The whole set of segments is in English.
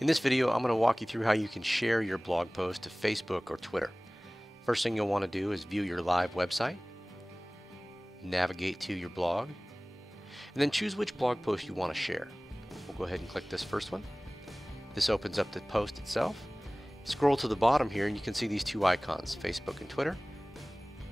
In this video, I'm going to walk you through how you can share your blog post to Facebook or Twitter. First thing you'll want to do is view your live website, navigate to your blog, and then choose which blog post you want to share. We'll go ahead and click this first one. This opens up the post itself. Scroll to the bottom here and you can see these two icons, Facebook and Twitter.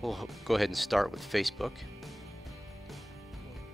We'll go ahead and start with Facebook.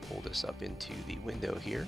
Pull this up into the window here.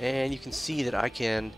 And you can see that I can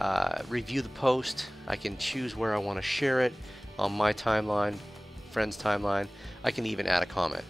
uh, review the post. I can choose where I want to share it on my timeline, friend's timeline. I can even add a comment.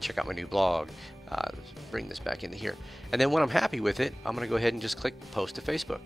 Check out my new blog. Uh, bring this back into here. And then when I'm happy with it, I'm going to go ahead and just click post to Facebook.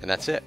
And that's it.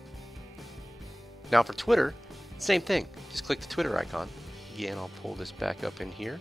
Now for Twitter, same thing. Just click the Twitter icon. Again, I'll pull this back up in here.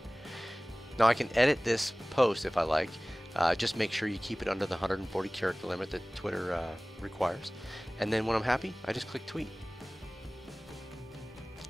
Now I can edit this post if I like. Uh, just make sure you keep it under the 140 character limit that Twitter uh, requires. And then when I'm happy, I just click tweet.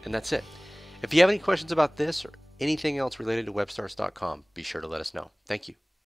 And that's it. If you have any questions about this or anything else related to webstarts.com, be sure to let us know. Thank you.